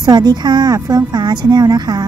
สวัสดีค่ะ เฟื่องฟ้า channel นะคะ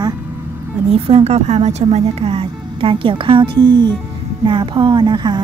วันนี้เฟื่องก็พามาชมบรรยากาศการเกี่ยวข้าวที่นาพ่อนะคะ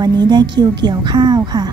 วันนี้ได้คิวเกี่ยวข้าวค่ะ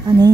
ตอนนี้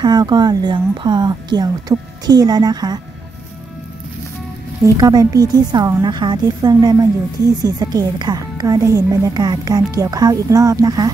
ข้าวก็เหลืองพอเกี่ยวทุกที่แล้วนะคะ นี่ก็เป็นปีที่สองนะคะ ที่เฟื่องได้มาอยู่ที่ศรีสะเกษค่ะ ก็ได้เห็นบรรยากาศการเกี่ยวข้าวอีกรอบนะคะ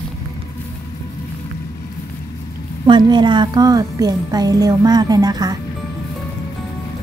วันเวลาก็เปลี่ยนไปเร็วมากเลยนะคะ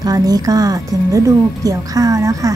ตอนนี้ก็ถึงฤดูเกี่ยวข้าวแล้วค่ะ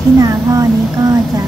ที่นาพ่อนี้ก็จะ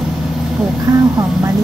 ปลูกข้าวหอมมะลิ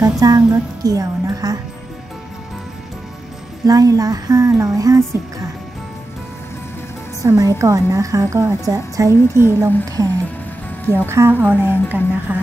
ก็จ้างรถเกี่ยวนะคะ ไล่ละ 550 ค่ะ สมัยก่อนนะคะก็จะใช้วิธีลงแขกเกี่ยวข้าวเอาแรงกันนะคะ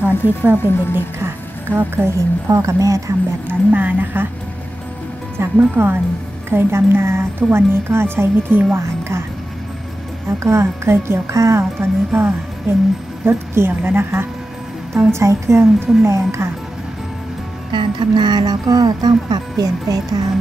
ตอนที่เฟื่องเป็นเด็กๆค่ะ ก็เคยเห็นพ่อกับแม่ทำแบบนั้นมานะคะ จากเมื่อก่อนเคยดำนาทุกวันนี้ก็ใช้วิธีหวานค่ะ แล้วก็เคยเกี่ยวข้าวตอนนี้ก็เป็นรถเกี่ยวแล้วนะคะ ต้องใช้เครื่องทุ่นแรงค่ะ การทำนาเราก็ต้องปรับเปลี่ยนไปตาม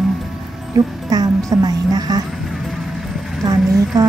ยุคตามสมัยนะคะ ตอนนี้ก็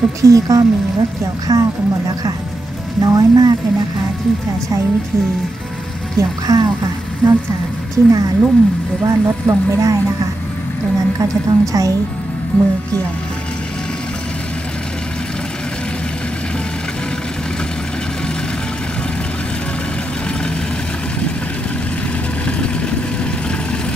ทุกที่ก็มีรถเกี่ยวข้าวกันหมดแล้วค่ะ น้อยมากเลยนะคะ ที่จะใช้วิธีเกี่ยวข้าวค่ะ นอกจากที่นาลุ่มหรือว่าลดลงไม่ได้นะคะตรงนั้นก็จะต้องใช้มือเกี่ยว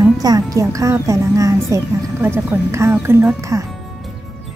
หลังจากเกี่ยวข้าวแต่ละงานเสร็จนะคะก็จะขนข้าวขึ้นรถค่ะ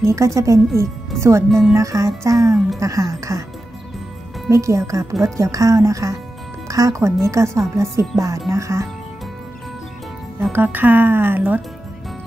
นี่ก็จะเป็นอีกส่วนหนึ่งนะคะจ้างตะหาค่ะ ไม่เกี่ยวกับรถเกี่ยวข้าวนะคะ ค่าขนนี้ก็สอบละสิบบาทนะคะ แล้วก็ค่ารถ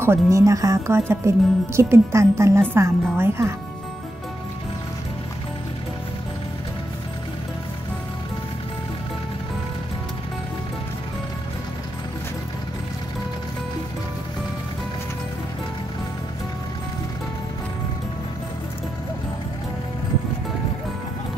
ขนนี้นะคะ ก็จะเป็นคิดเป็นตันตันละสามร้อยค่ะ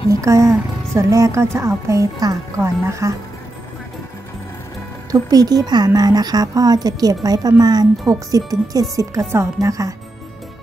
นี่ก็ส่วนแรกก็จะเอาไปตากก่อนนะคะ ทุกปีที่ผ่านมานะคะ พ่อจะเก็บไว้ประมาณ 60-70 กระสอบนะคะ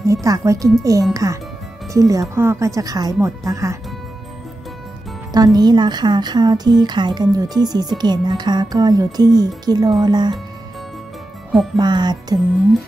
นี่ตากไว้กินเองค่ะ ที่เหลือพ่อก็จะขายหมดนะคะตอนนี้ราคาข้าวที่ขายกันอยู่ที่สีสะเกดนะคะ ก็อยู่ที่กิโลละ 6 บาทถึง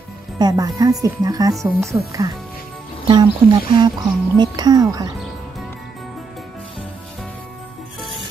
8 บาท 50 นะคะ สูงสุดค่ะ ตามคุณภาพของเม็ดข้าวค่ะ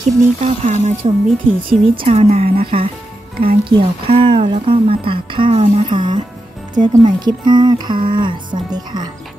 ลิปนี้ก็พามาชมวิถีชีวิตชาวนานะคะ การเกี่ยวข้าวแล้วก็มาตากข้าวนะคะ เจอกันใหม่คลิปหน้าค่ะ สวัสดีค่ะ